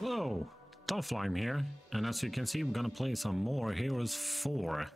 Hello, Doffelheim here, and as you can see we're gonna play some more Heroes 4.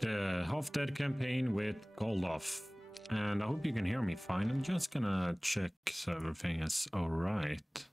The half-dead campaign with Gauldoth. And I hope you can hear me fine. I'm just gonna check so everything is alright.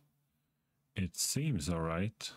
It seems alright.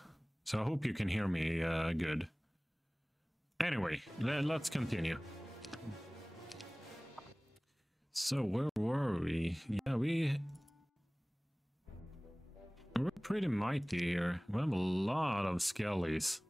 So I hope you can hear me uh, good. Anyway, let's continue. So where were we? Yeah, we we're pretty mighty here. We have a lot of skellies.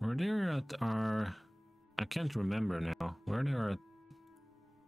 Were they at our... I can't remember now. Were they at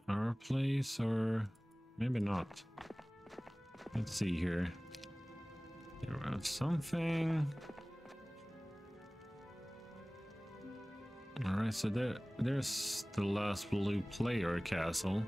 our place or... Maybe not. Let's see here. There was something. Alright, so there, there's the last blue player castle.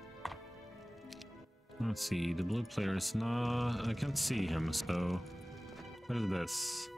Let's see, the blue player is not... I can't see him, so... What is this?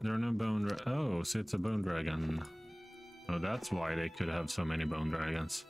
There are no bone... Oh, so it's a bone dragon. Oh, that's why they could have so many bone dragons.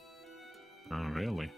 Oh, really?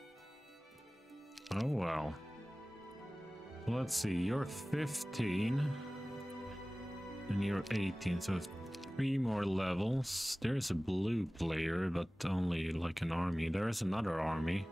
Oh, well. Let's see, you're 15. And you're 18, so three more levels. There's a blue player, but only like an army. There's another army.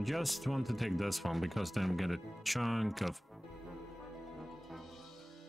Just want to take this one because then we get a chunk of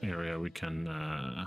area we can uh,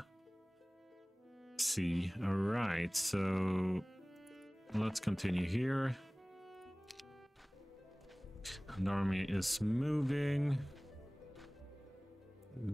see. All right, so let's continue here. The army is moving.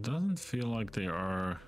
Doesn't feel like they are.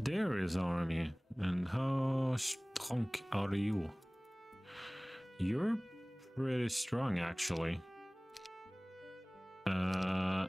There is army. And how strong are you? You're pretty strong, actually. Uh...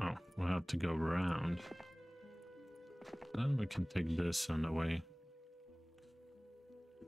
Oh, we'll have to go around. Then we can take this on the way.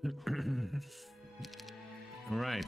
Alright.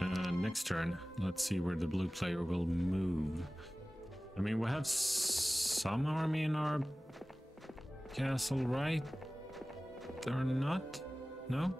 Uh, next turn. Let's see where the blue player will move. I mean, we have some army in our castle, right? Or not? No?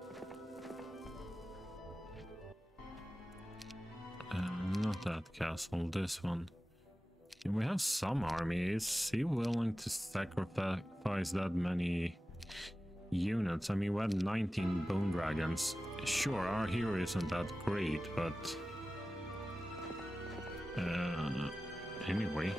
Uh, not that castle, this one. we have some army. Is he willing to sacrifice that many units? I mean, we had 19 bone dragons. Sure, our hero isn't that great, but... Uh, anyway.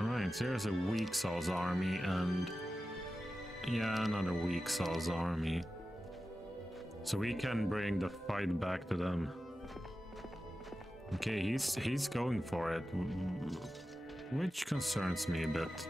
Alright, so here's a weak sauce army and yeah, another weak sauce army. So we can bring the fight back to them. Okay, he's he's going for it. Which concerns me a bit.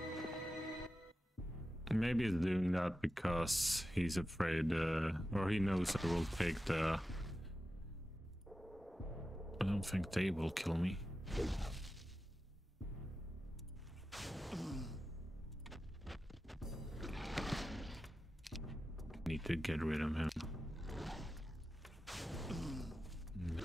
Maybe he's doing that because he's afraid, uh, or he knows I will take the... I don't think they will kill me. Need to get rid of him.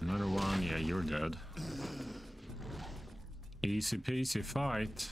Another one, yeah, you're dead. Easy peasy fight.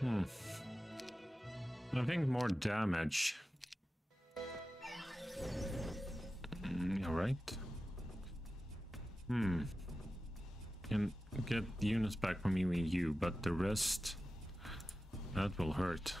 Hmm. I think more damage. Mm, Alright. Hmm. Can get units back from me and you, but the rest... That will hurt.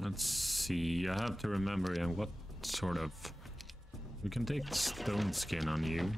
Let's see, I have to remember yeah, what sort of... We can take stone skin on you.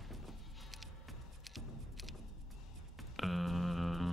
Uh...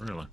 Really?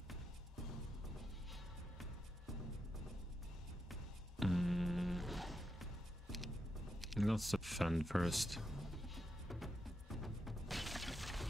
Let's defend first.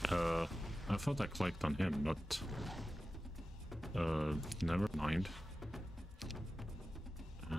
Uh, I thought I clicked on him, but... Uh, never mind. Uh,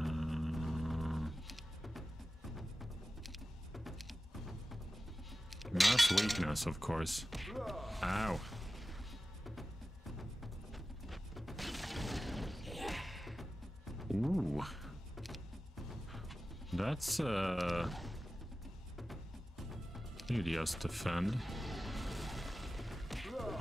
mass weakness, of course. Ow. Ooh. That's, uh... Just defend.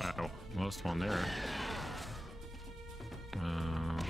Ow, lost one there. Uh.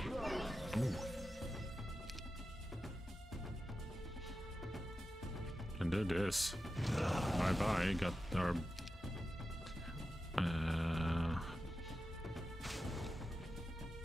Can do this. Bye bye, got our... Uh...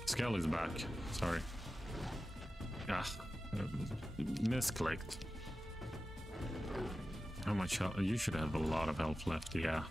Skelly's back, sorry. Ah, misclicked. How much health? You should have a lot of health left, yeah.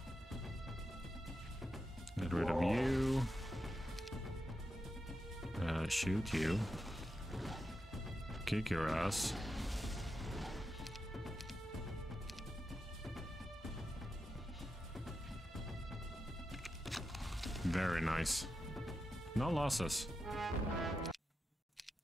Get rid of you. Uh, shoot you. Kick your ass. Very nice. No losses.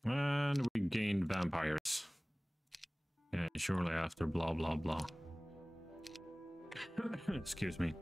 And we gained vampires. Yeah, surely after blah blah blah. Excuse me.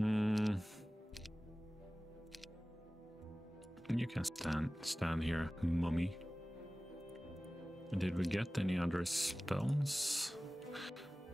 Mm. You can stand stand here, mummy. Did we get any other spells?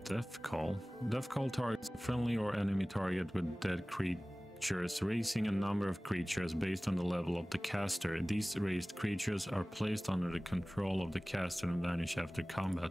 Death Call. Death Call targets a friendly or enemy target with dead creatures, raising a number of creatures based on the level of the caster. These raised creatures are placed under the control of the caster and vanish after combat.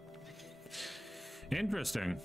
Interesting.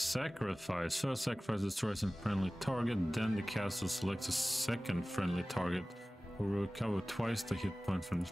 Sacrifice. First sacrifice destroys a friendly target, then the caster selects a second friendly target who will recover twice the hit points from the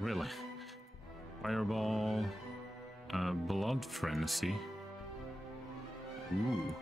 Really? Fireball. Uh, Blood Frenzy. Ooh.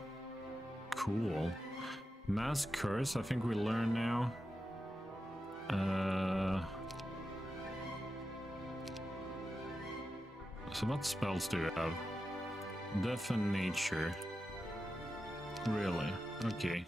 Cool. Mass Curse, I think we learn now. Uh... So what spells do you have? Death and Nature. Really? Okay.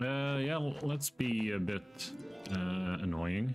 Uh, yeah, let's be a bit uh, annoying.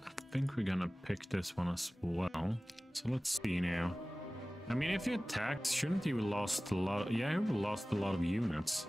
I think we're gonna pick this one as well. So let's see now. I mean, if he attacks, shouldn't he have lost a lot? yeah, he will lost a lot of units.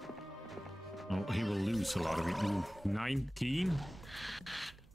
Oh, he will lose a lot of. Ooh, 19.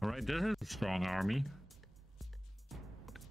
All right, this is a strong army.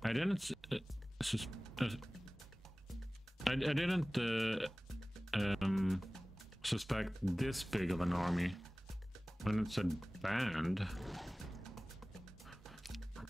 I didn't. Uh, uh, I, I didn't uh, um, suspect this big of an army when it's a band.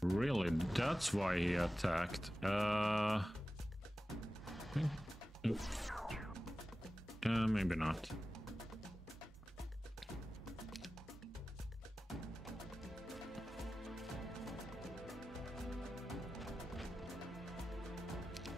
Really, that's why he attacked. Uh, uh maybe not.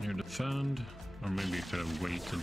You defend, or maybe you could have waited.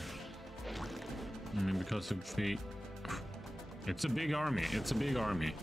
I mean, because if he... It's a big army, it's a big army.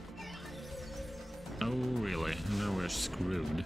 Oh, really? Now we're screwed.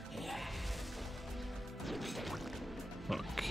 Fuck.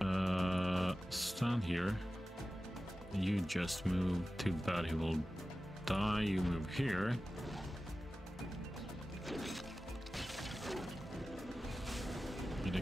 Uh, stand here. You just move. Too bad he will die. You move here.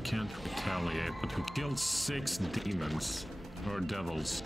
Can't retaliate, but we killed six demons. Or devils.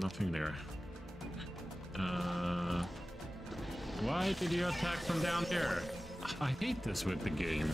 Nothing there. Uh, why did you attack from down there? I hate this with the game.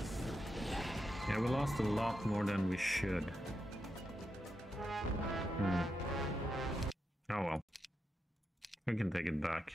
Yeah, we lost a lot more than we should. Hmm. Oh well. We can take it back.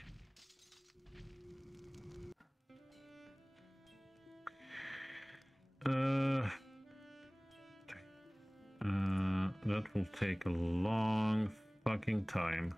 That will take a long fucking time.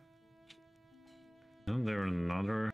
Isn't there another?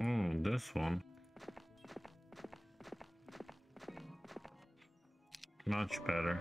Oh, this one. Much better.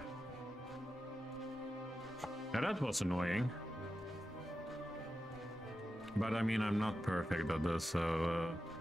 That was annoying. But I mean, I'm not perfect at this, so... Uh,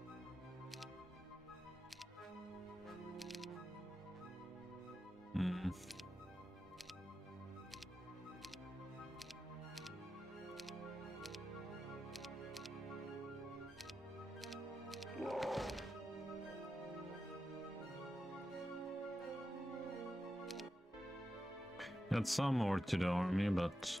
some more to the army, but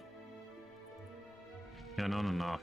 yeah, not enough.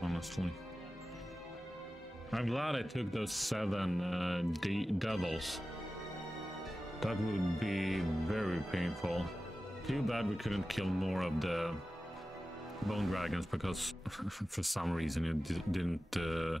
Honestly. I'm glad I took those seven uh, D devils. That would be very painful. Too bad we couldn't kill more of the bone dragons because for some reason it didn't uh,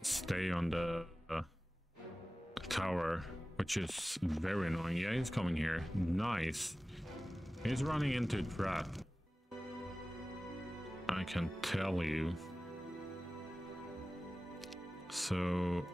stay on the uh, tower, which is very annoying. Yeah, he's coming here. Nice. He's running into a trap. I can tell you. So,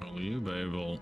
will you be able,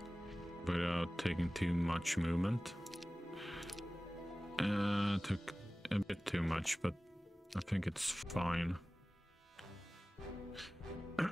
without taking too much movement? Uh, took a bit too much, but I think it's fine.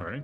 Alright.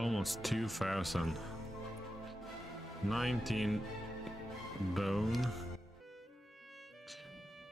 Almost 2,000. 19 bone.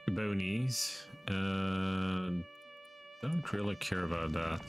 Bonies. Uh, don't really care about that.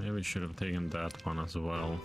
Maybe should have taken that one as well.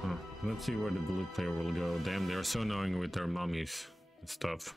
Huh. Let's see where the blue player will go. Damn, they're so annoying with their mummies and stuff.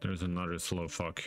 There's another slow fuck.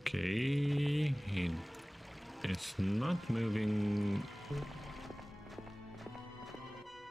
Okay, it's not moving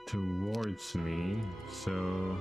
towards me, so...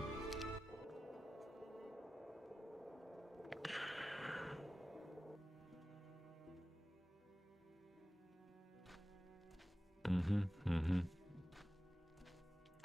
Mm-hmm, mm-hmm.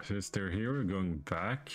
So is there here we're going back?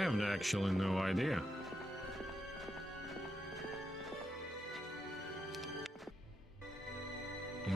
I have actually no idea.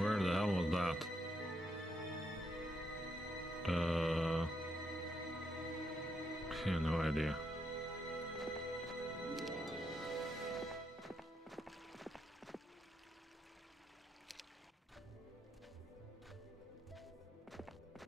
Where the hell was that? Uh, no idea.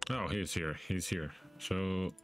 Oh, he's here. He's here. So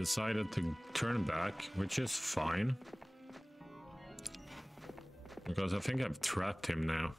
decided to turn back, which is fine. Because I think I've trapped him now.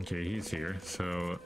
Okay, he's here, so...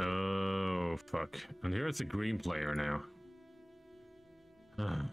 Oh, fuck. And here's a green player now. Ah.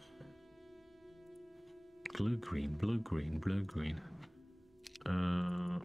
Blue green, blue green, blue green. Uh,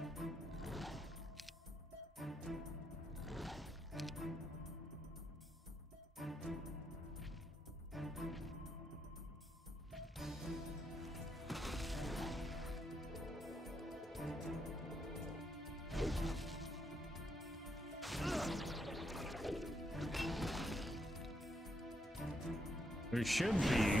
should be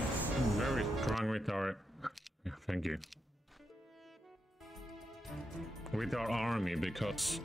very strong with our... Thank you. With our army, because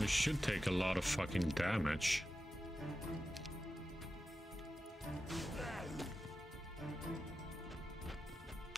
we should take a lot of fucking damage.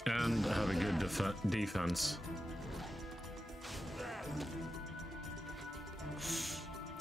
And have a good def defense.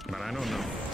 But I don't know.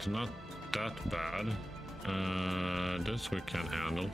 Alright, not that bad. Uh, this we can handle.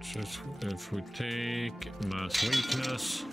Just if we take mass weakness.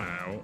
Ow.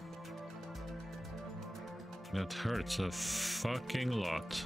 That hurts a fucking lot.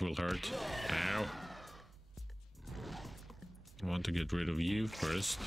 Will hurt. Ow. I want to get rid of you first.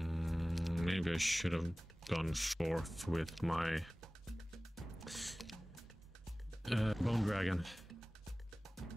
Mm, maybe I should have gone forth with my uh, bone dragon.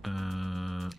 Uh,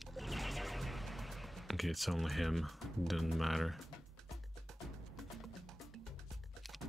okay, it's only him. Doesn't matter.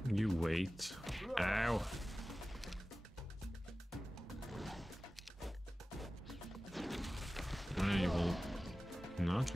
You wait. Ow.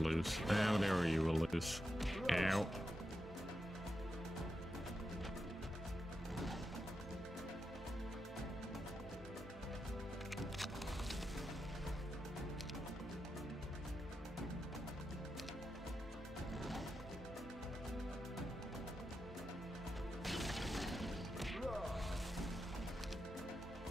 Not lose. Ow, there you will lose. Ow.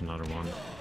Another one.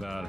Bad.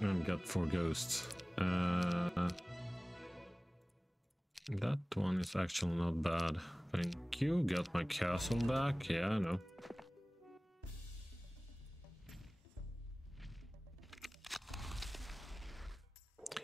I've got four ghosts. Uh, that one is actually not bad. Thank you. Got my castle back. Yeah, I know.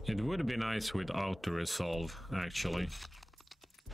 It would be nice without the resolve, actually.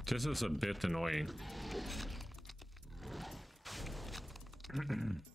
This is a bit annoying.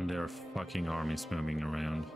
and their fucking armies moving around.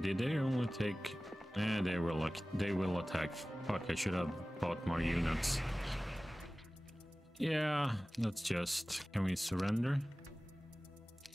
Did they only take? Eh, they will. ac- They will attack. Fuck! I should have bought more units. Yeah, that's just. Can we surrender?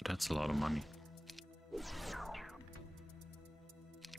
That's a lot of money.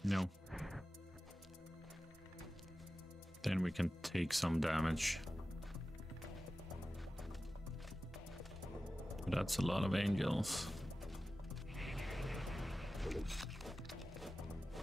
No. Then we can take some damage. That's a lot of angels.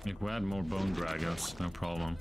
If we had more bone dragons, no problem.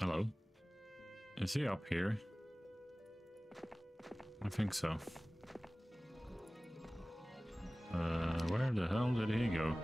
Hello? Is he up here? I think so. Uh, where the hell did he go?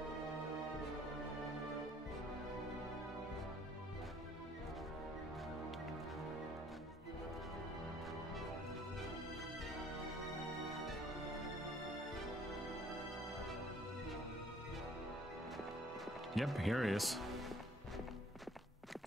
Yep, here he is.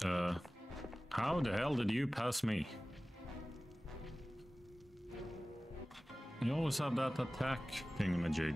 Uh, how the hell did you pass me? You always have that attack thingamajig.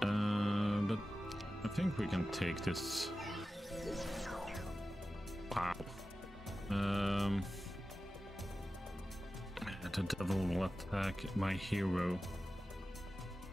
Uh, but I think we can take this. Wow. Um, the devil will attack my hero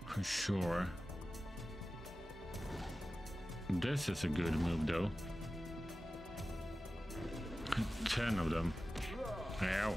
for sure. This is a good move though. Ten of them. Ow.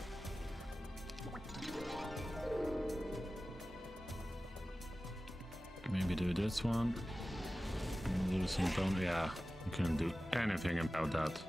Maybe do this one. Lose some bone. Yeah, I couldn't do anything about that.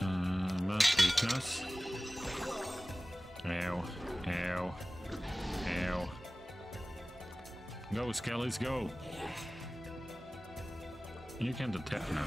Uh. Ow. Ow. Ow. Go, Skellies, go. You can detect now.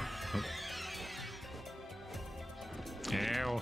Ew.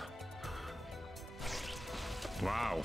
Wow.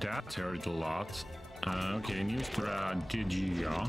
That hurt a lot. Uh, okay, new strategy. Uh,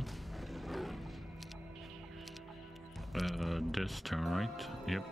this turn, right? Yep.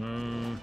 Uh,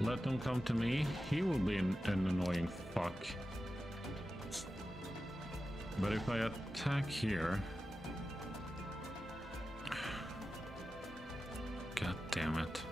Let them come to me. He will be an, an annoying fuck. But if I attack here... God damn it.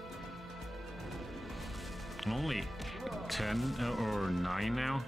Only 10 uh, or 9 now?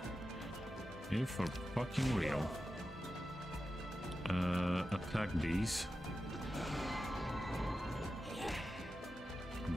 Are you for fucking real? Uh, attack these.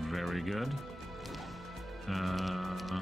Very good. Uh,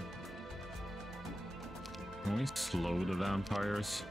can we slow the vampires?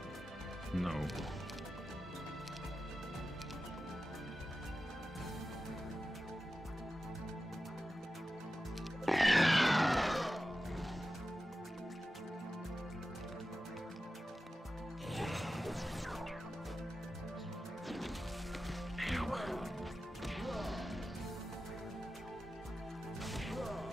No.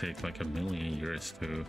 Take like a million years to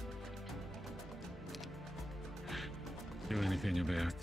do anything about.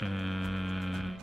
Uh,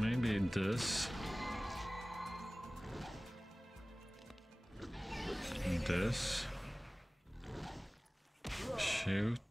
maybe this. this. Shoot.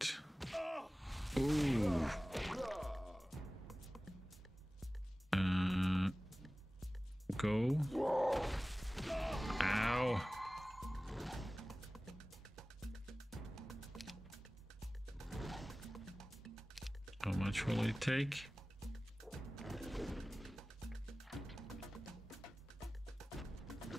Take?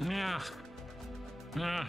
Yeah. Ah.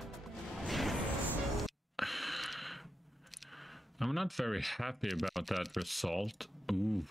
I'm not very happy about that result. Ooh.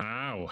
Ow.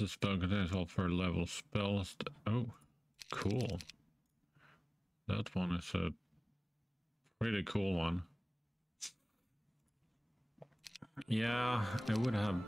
Massive spell contains all for level spells. Oh, cool. That one is a Pretty cool one. Yeah, I would have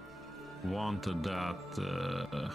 wanted that. Uh,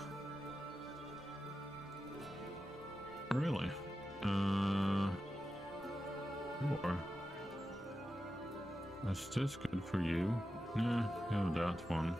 Really? Uh, sure. Is this good for you? Yeah, yeah, that one.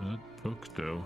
That book, though.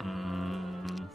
Um,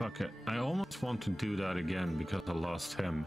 it. I almost want to do that again because I lost him.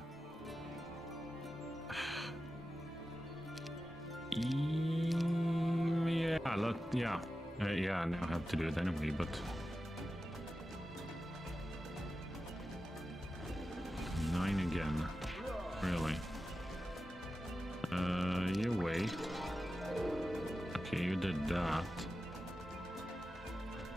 yeah, let, yeah. Uh, yeah, now I have to do it anyway, but...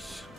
Do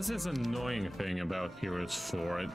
This is annoying thing about Heroes 4.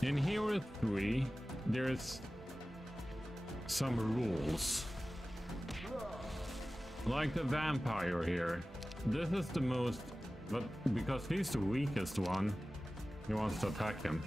In Hero 3, there's some rules. Like the vampire here. This is the most... But because he's the weakest one, he wants to attack him.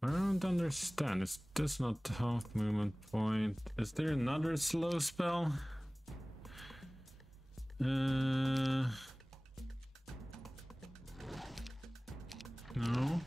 I don't understand. Is this not the half movement point? Is there another slow spell? Uh, no.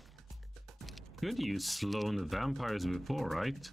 Could use slow on the vampires before, right?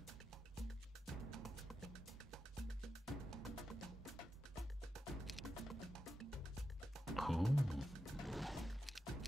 Oh.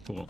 Cool.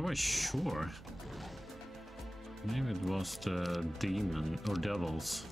Was sure. Maybe it was the demon or devils.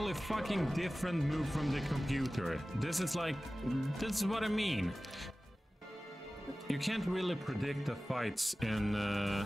Totally fucking different move from the computer. This is like, this is what I mean. You can't really predict the fights in uh,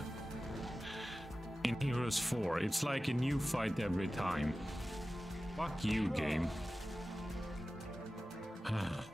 in Heroes 4. It's like a new fight every time. Fuck you, game.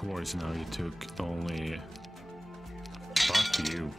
course now you took only... Fuck you.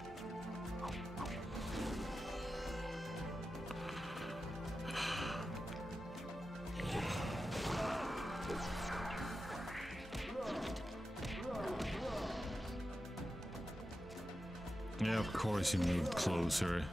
Yeah, of course you moved closer.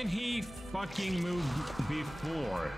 Can he fucking move before?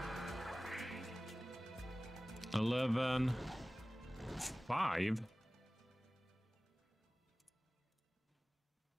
11 5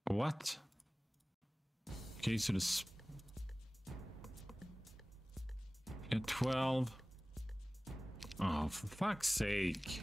What? Okay, so this at 12 Oh, for fuck's sake.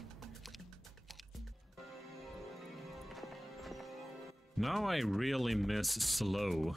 Now I really miss slow.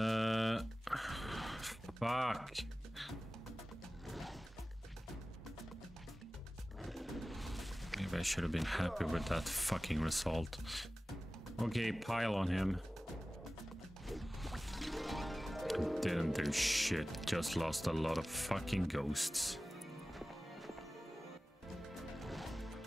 Uh, fuck. Maybe I should have been happy with that fucking result. Okay, pile on him. Didn't do shit, just lost a lot of fucking ghosts.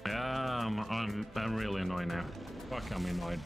Yeah, I'm, I'm, I'm really annoyed now. Fuck, I'm annoyed.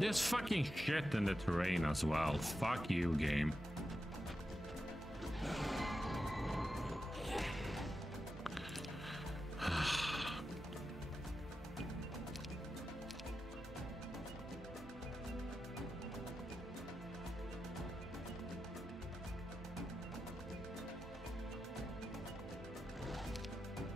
There's fucking shit in the terrain as well. Fuck you, game.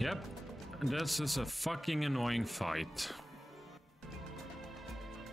Yep. This is a fucking annoying fight.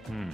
Hmm.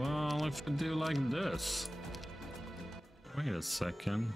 Well, if I do like this. Wait a second.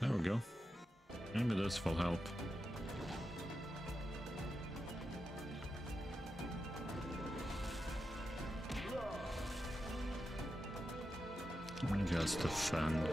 There we go. Maybe this will help. Just defend.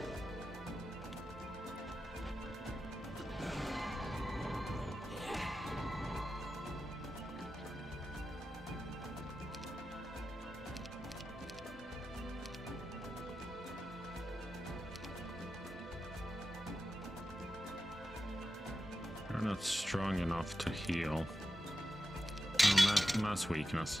Weakness.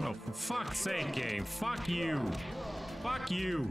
Oh, for fuck's sake, game. Fuck you. Fuck you.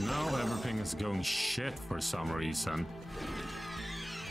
Now everything is going shit for some reason.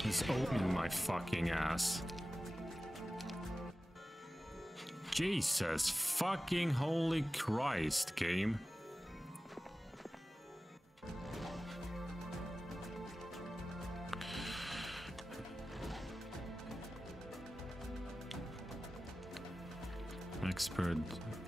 It's owning my fucking ass. Jesus fucking holy Christ, game. Expert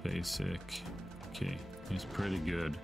basic. Okay, he's pretty good.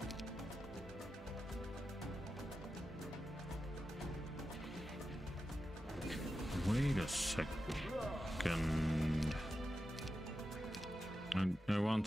Wait a second.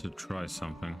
To try something.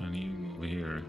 I need over here.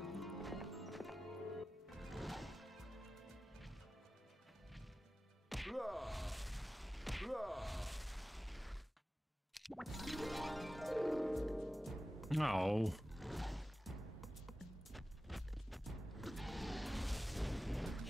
Oh.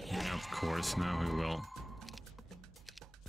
Yeah, of course, now we will.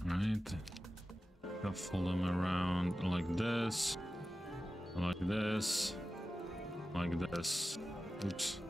Right. Shuffle them around like this. Like this. Like this. Oops.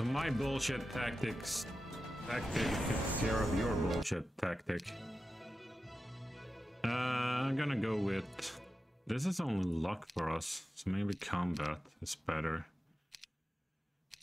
So my bullshit tactics tactic takes care of your bullshit tactic. Uh, I'm gonna go with this is only luck for us, so maybe combat is better.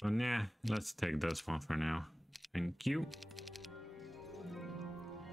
But yeah, let's take this one for now. Thank you.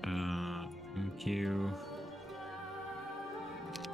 Uh, thank you.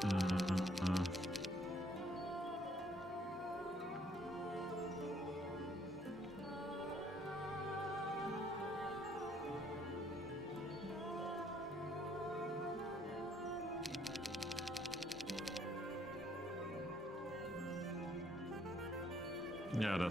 Uh,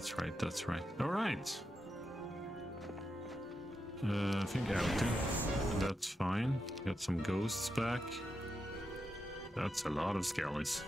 that's right, that's right. All right. Uh, I think out That's fine. Got some ghosts back. That's a lot of skellies.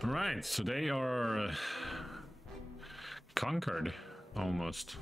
Right, so they are uh, conquered almost.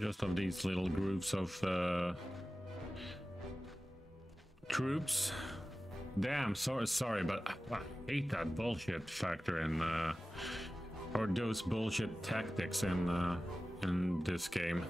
Just of these little groups of uh, troops. Damn, sorry, sorry, but I hate that bullshit factor in, uh, or those bullshit tactics in uh, in this game.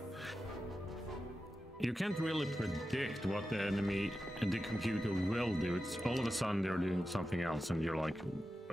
You can't really predict what the enemy and the computer will do. It's all of a sudden they're doing something else, and you're like,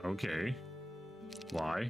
okay, why?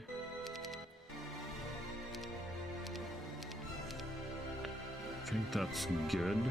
I think that's good.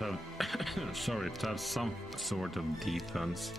Have, sorry, to have some sort of defense.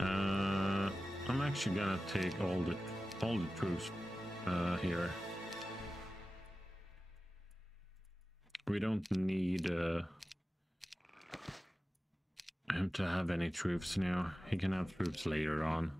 Uh, I'm actually gonna take all the all the troops uh, here. We don't need uh, him to have any troops now. He can have troops later on.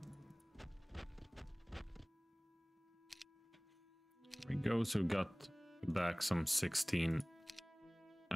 There we go. So got back some 16.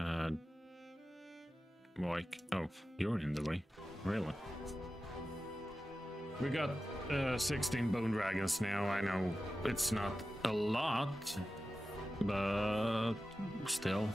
Uh, like, oh, you're in the way. Really? We got uh, 16 bone dragons now. I know it's not a lot, but still.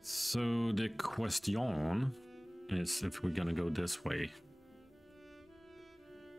So the question is if we're gonna go this way.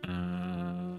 Uh,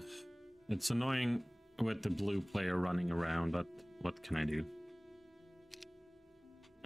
it's annoying with the blue player running around, but what can I do?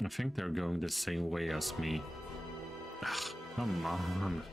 I think they're going the same way as me. Ugh, come on.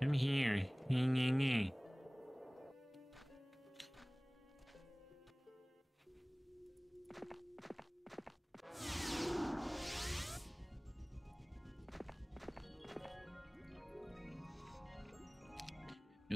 I'm here.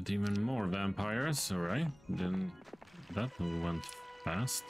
Get even more vampires, alright. Then that went fast.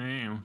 Ow.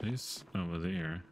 This over there.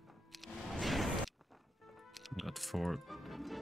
Got four.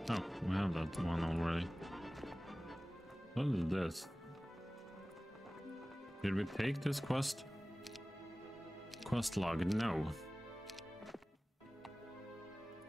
Oh, we have that one already. What is this? Did we take this quest? Quest log, no.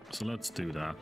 So let's do that.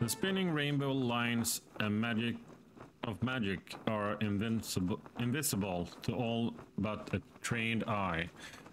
The spinning rainbow lines magic of magic are invincible, invisible to all but a trained eye.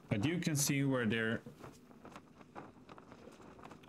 But you can see where they're...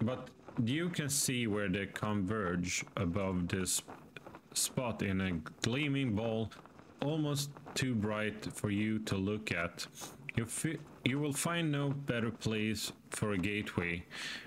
But you can see where they converge above this spot in a gleaming ball, almost too bright for you to look at. You, you will find no better place for a gateway.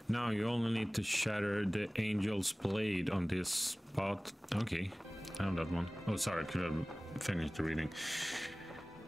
Now you only need to shatter the angel's blade on this spot. Okay, I have that one. Oh, sorry, I could have finished the reading.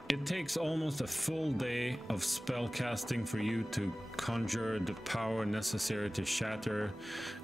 It takes almost a full day of spell casting for you to conjure the power necessary to shatter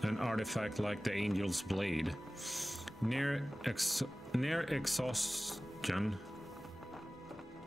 an artifact like the Angel's Blade. Near, ex near exhaustion.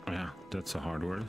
Yeah, that's a hard word.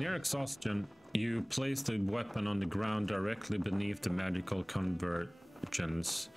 Near exhaustion, you place the weapon on the ground directly beneath the magical convergence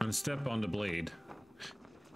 and step on the blade.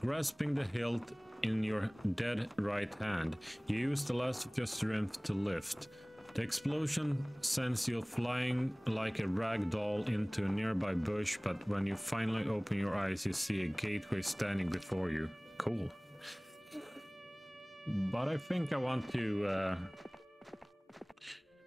Grasping the hilt in your dead right hand, you use the last of your strength to lift. The explosion sends you flying like a rag doll into a nearby bush, but when you finally open your eyes, you see a gateway standing before you. Cool. But I think I want to uh,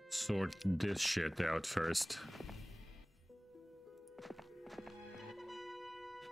sort this shit out first.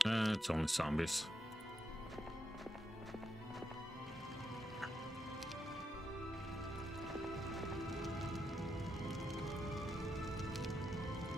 Uh, it's only zombies.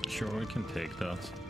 Sure, we can take that.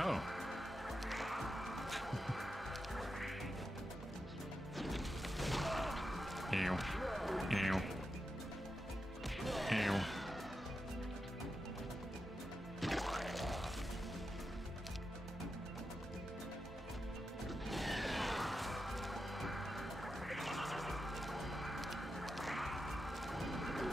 Oh.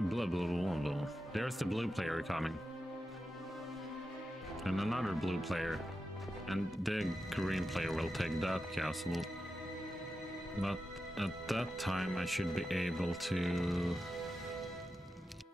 Blah, blah, blah, blah. There's the blue player coming. And another blue player. And the green player will take that castle. But at that time I should be able to...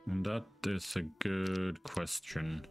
And that is a good question.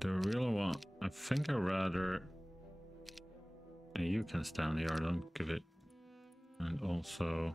The real one... I think I'd rather... Yeah, you can stand here, don't give it. And also...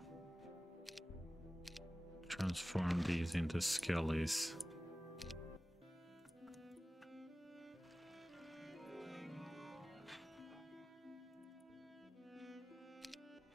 Transform these into skellies.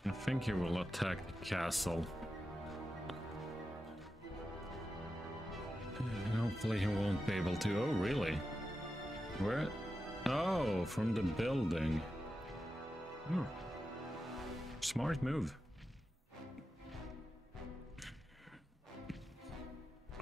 I think he will attack the castle. Hopefully he won't be able to. Oh, really? Where? Oh, from the building. Hmm. Smart move.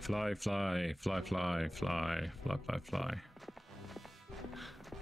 Fly, fly, fly, fly, fly, fly, fly, fly.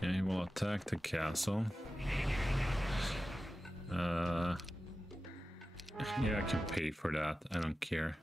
And he will attack the castle. Uh, yeah, I can pay for that. I don't care.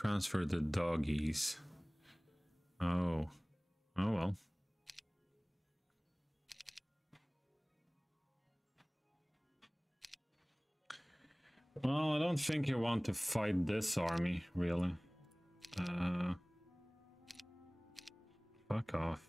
Transfer the doggies. Oh. Oh well. Well, I don't think you want to fight this army, really. Uh, fuck off.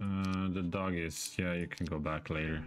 Uh, the doggies, yeah, you can go back later.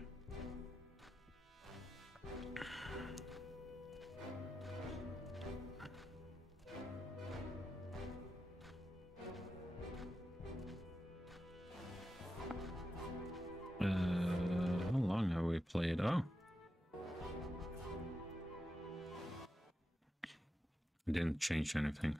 Didn't change anything.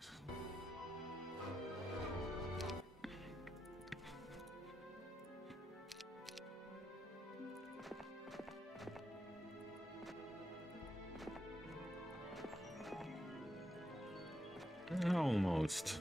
Almost.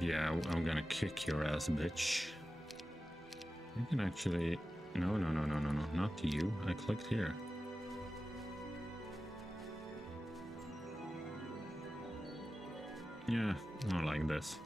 Yeah, I'm gonna kick your ass, bitch. You can actually... No, no, no, no, no, no, not to you. I clicked here. Yeah, not like this.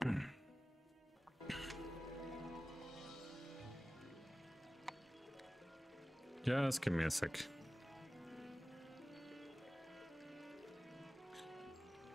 Just give me a sec.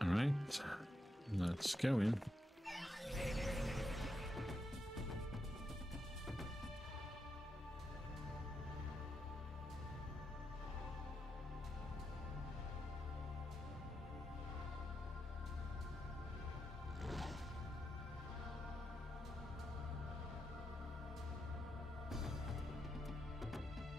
All right, let's go in.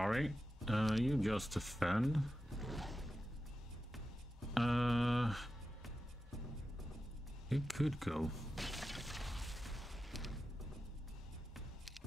Sorry, uh, you just defend. Uh, you could go.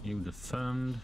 You defend.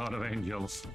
lot of angels.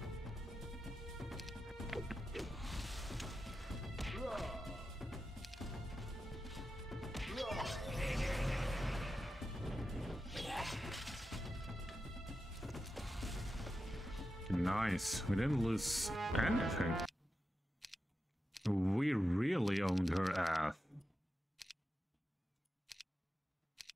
Nice. We didn't lose anything.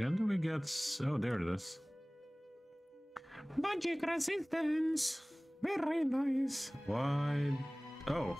Then do we get... Oh, there it is. Magic resistance! Very nice. Why? Oh.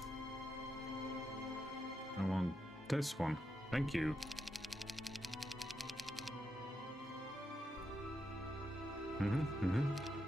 I want this one. Thank you. Mm-hmm, mm-hmm.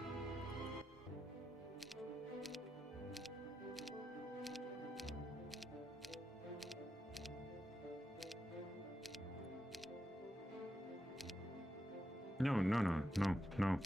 No, no, no, no, no.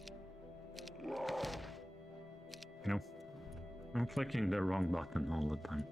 No. I'm clicking the wrong button all the time.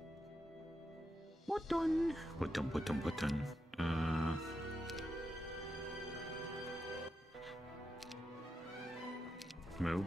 Button! Button, button, button. Uh... Move.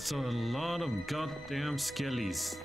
That's a lot of goddamn skellies.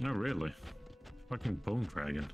No, really. Fucking bone dragon.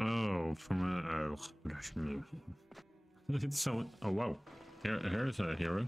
Oh, from a oh, it's so. Oh wow, here here's a hero.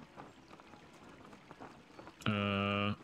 Uh,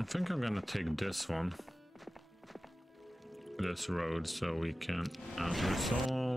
I think I'm gonna take this one, this road, so we can all.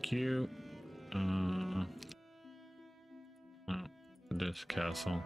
Thank you. Uh, oh, this castle.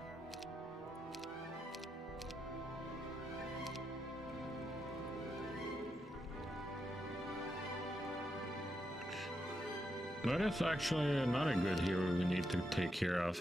That is actually not a good hero we need to take care of.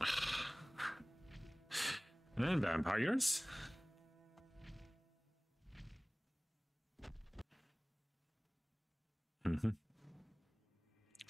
and then vampires?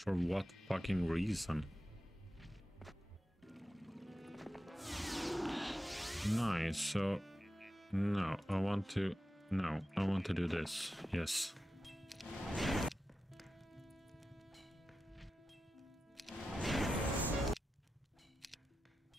For what fucking reason? Nice, so... No, I want to... No, I want to do this. Yes.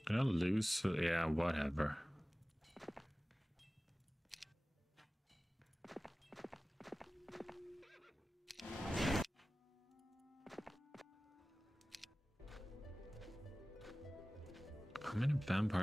Gonna lose? Yeah, whatever.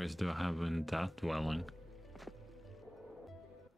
Vampires do I have in that dwelling?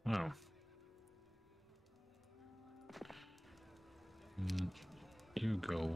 Oh. Mm, you go.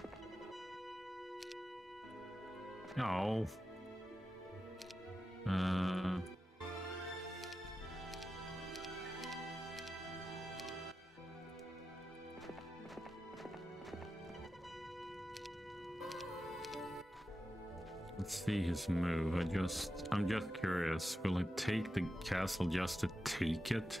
Move. I just, I'm just curious. Will he take the castle just to take it?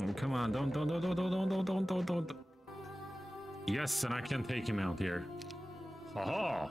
Oh, come on. Don't, don't, don't, don't, don't, don't, don't, don't, don't. Yes, and I can take him out here. Haha!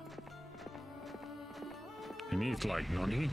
And he's like, Nani?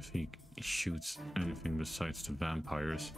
If he shoots anything besides the vampires.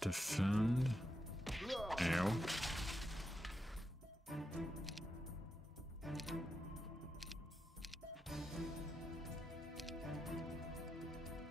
Defend. Ow.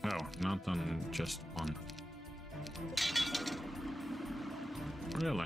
Oh, not on just one. Really?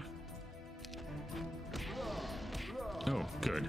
Oh, good.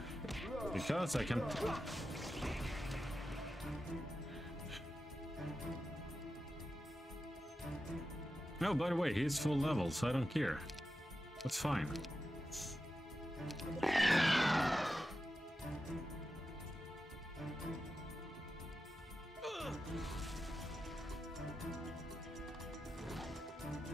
Because I can... Oh, by the way, he's full level, so I don't care. That's fine.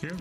Thank you.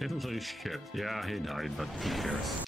Little shit. Yeah, he died, but who cares?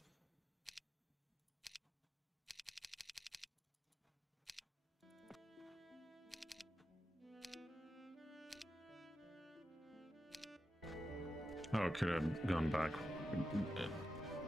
Could have gone back.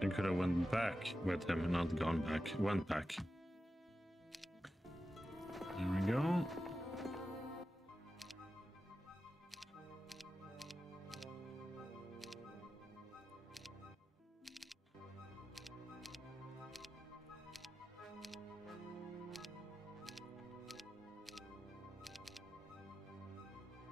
It could have went back with him, not gone back. Went back.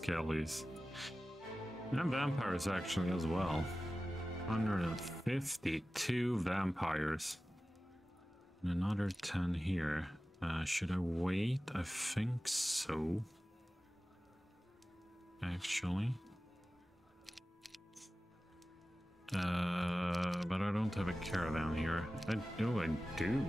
Skellies. And vampires actually as well. 152 vampires. And another 10 here. Uh, should I wait? I think so. Actually. Uh, but I don't have a caravan here. I, oh, I do.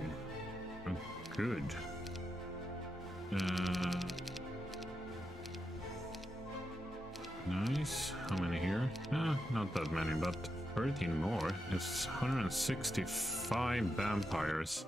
Oh, good. Uh, nice. How many here? Uh, not that many, but 13 more. It's 165 vampires.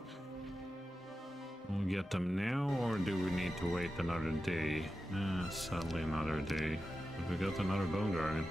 We'll get them now, or do we need to wait another day? Uh, sadly another day. But we got another bone dragon.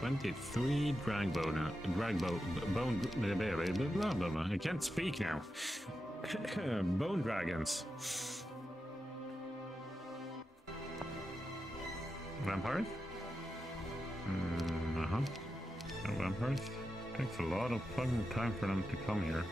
23 drag bone, drag bone, bone, blah, blah, blah, blah. I can't speak now. bone dragons. Vampires? Uh-huh. No vampires? Takes a lot of fucking time for them to come here.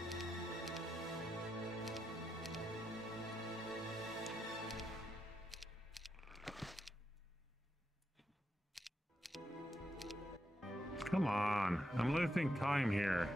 Come on, I'm losing time here.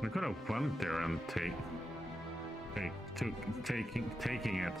We could have went there and take, take, took, taking, taking it.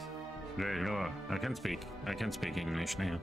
There you go. I can speak. I can speak English now.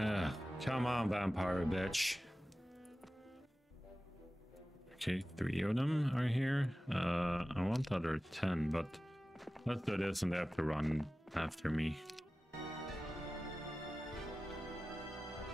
Uh, come on, vampire bitch. Okay, three of them are here. Uh, I want the other ten, but let's do this and they have to run after me.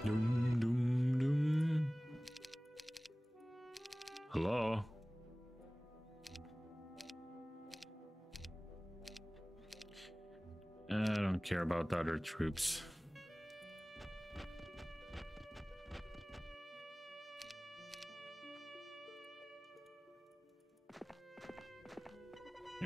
Doom, doom, doom. Hello? I don't care about the other troops.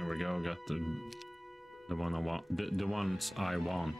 Here we go, got the the one I want the, the ones I want.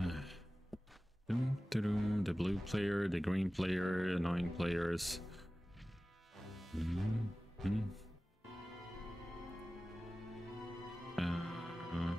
The blue player, the green player, annoying players. Mm -hmm. uh,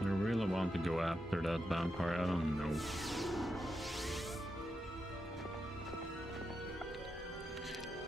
I really want to go after that vampire, I don't know.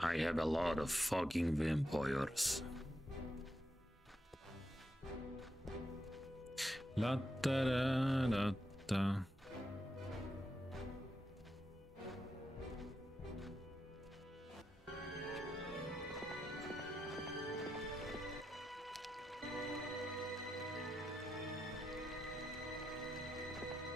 I have a lot of fucking vampires. La da da da da.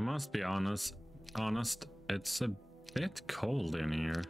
Must be honest, honest, it's a bit cold in here.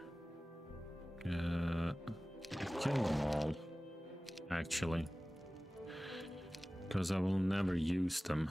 Uh, kill them all, actually. Because I will never use them.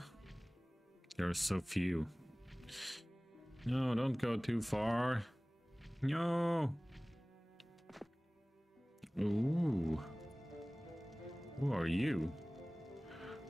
There are so few. No, don't go too far. No! Ooh. Who are you?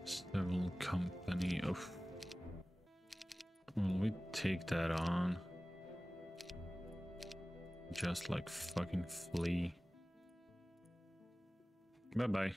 Civil company of... We take that on? Just like fucking flee. Bye-bye.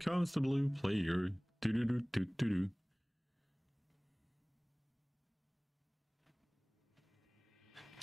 Comes the blue player. Do do do do do do.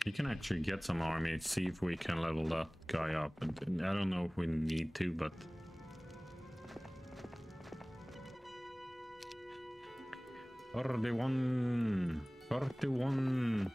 You can actually get some army, see if we can level that guy up. And I don't know if we need to, but... Forty-one, forty-one.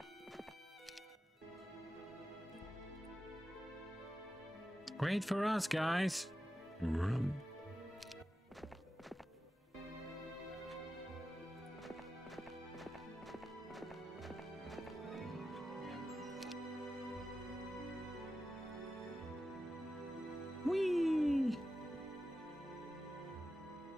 Great for us, guys. Run.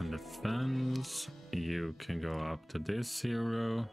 On the fence. You can go up to this hero.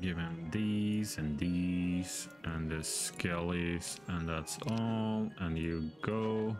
Give him these and these and the skellies and that's all. And you go.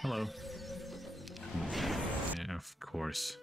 Hello. Yeah, of course.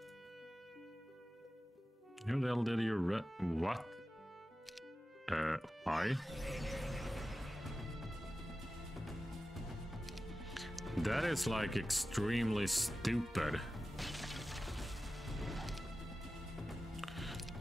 Who the hell did you re- What? Uh, why? That is like extremely stupid.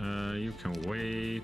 Uh, you can wait.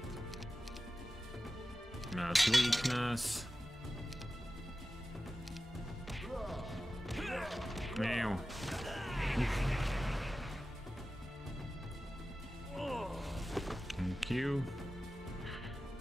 Not weakness. Meow. Thank you.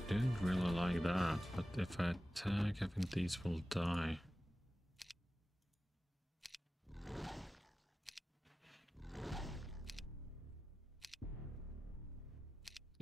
Didn't really like that, but if I attack, I think these will die.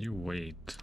You wait.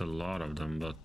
A lot of them, but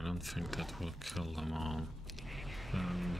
I don't think that will kill them all. And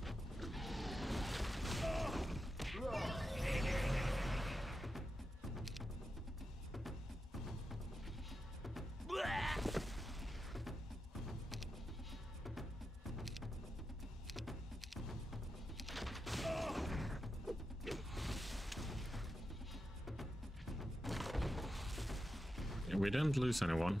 didn't lose anyone.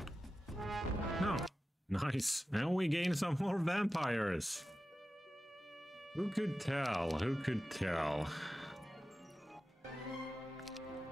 No. Nice. And we gained some more vampires. Who could tell? Who could tell?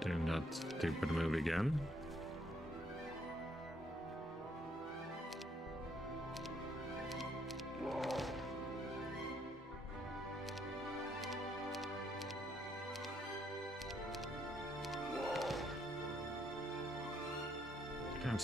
Doing that stupid move again.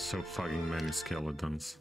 So fucking many skeletons.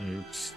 Oops.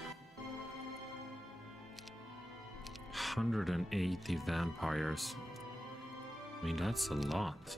180 vampires. I mean, that's a lot.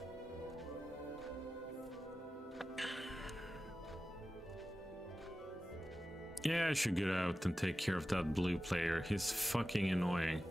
Yeah, I should get out and take care of that blue player. He's fucking annoying.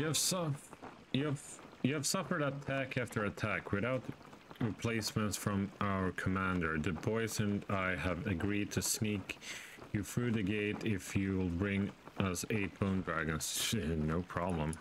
You have you have you have suffered attack after attack without replacements from our commander. The boys and I have agreed to sneak you through the gate if you will bring us eight bone dragons. no problem.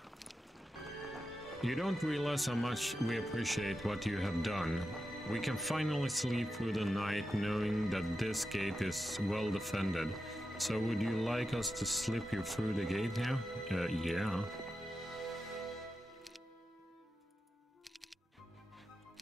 You don't realize how much we appreciate what you have done. We can finally sleep through the night knowing that this gate is well defended. So would you like us to slip you through the gate now? Uh, yeah.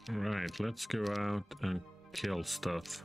Right, let's go out and kill stuff.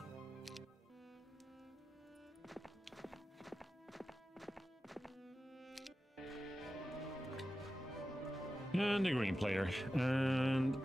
And the green player. And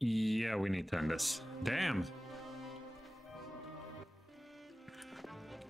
yeah, we need to end this. Damn!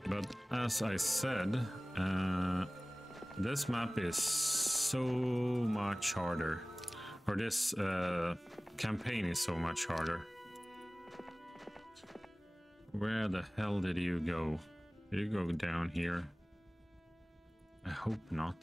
But as I said, uh, this map is so much harder. Or this uh, campaign is so much harder. Where the hell did you go? Did you go down here? I hope not.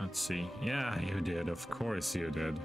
Let's see. Yeah, you did. Of course you did.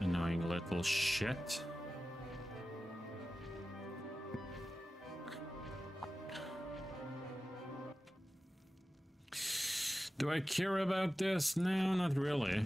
Annoying little shit. Do I care about this? No, not really.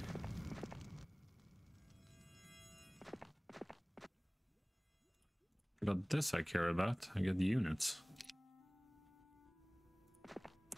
But this I care about. I get the units.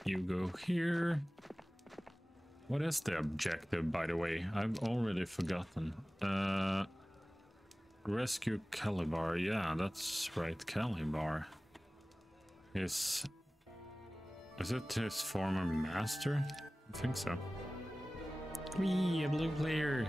You go here. What is the objective, by the way? I've already forgotten. Uh, rescue Calibar. Yeah, that's right, Calibar. Is... Is it his former master? I think so. Wee, a blue player!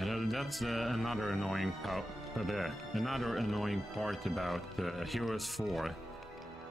And that's uh, another annoying part. Uh, another annoying part about uh, Heroes 4.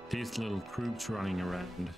These little troops running around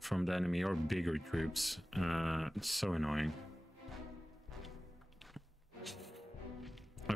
from the enemy or bigger troops. Uh, it's so annoying.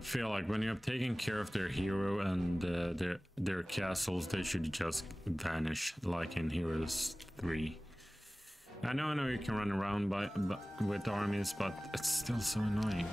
I feel like when you have taken care of their hero and uh, their their castles, they should just vanish, like in Heroes 3. I know, I know you can run around by, by with armies, but it's still so annoying.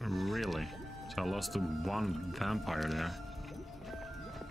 Really? So I lost one vampire there.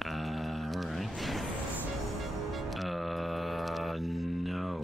Uh, alright. Uh, no.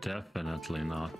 Definitely not.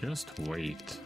Just wait.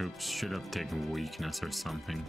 Oops, should have taken weakness or something.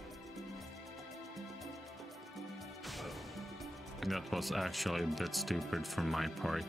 That was actually a bit stupid from my part.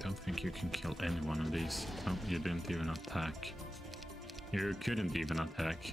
Don't think you can kill any one of these. Oh, you didn't even attack. You couldn't even attack.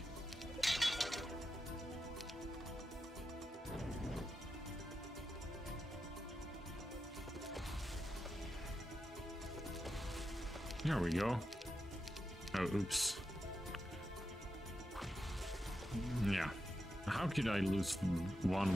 There we go. Oh, oops. Yeah. How could I lose one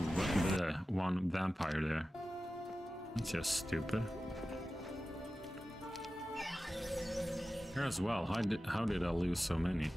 one vampire there? That's just stupid. Here as well. How did how did I lose so many?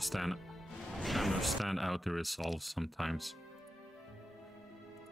Understand understand how to resolve sometimes.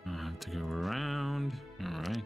I have to go around. Alright.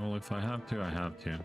Well, if I have to, I have to.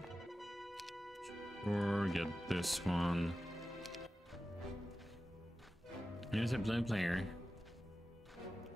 Or get this one. Here's a blue player.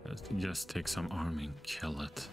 Just, just take some arm and kill it.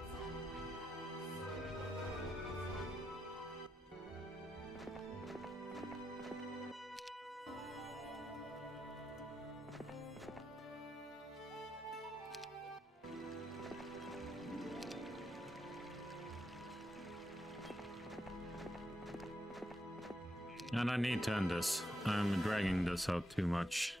And I need to end this. I'm dragging this out too much.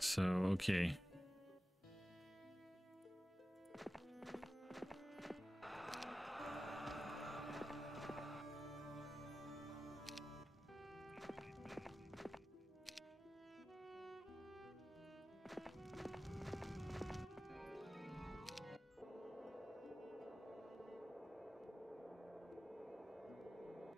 So, okay.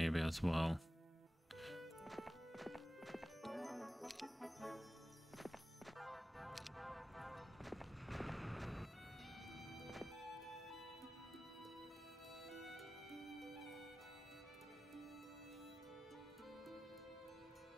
Maybe as well.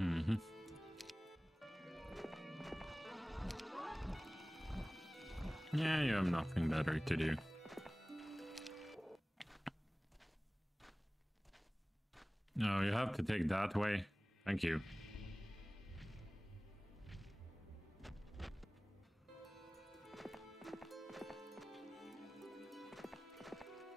Mm-hmm. Yeah, you have nothing better to do. Have to take that way. Thank you.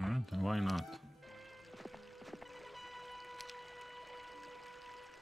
Alright, why not?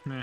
Meh.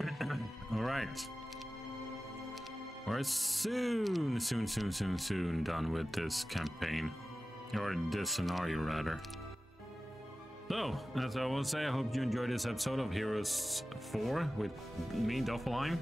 Alright. We're soon, soon, soon, soon, soon done with this campaign. Or this scenario, rather. So, as I will say, I hope you enjoyed this episode of Heroes 4 with me, Doffelheim.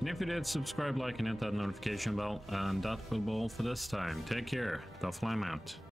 And if you did, subscribe, like, and hit that notification bell. And that will be all for this time. Take care. Doffelheim out.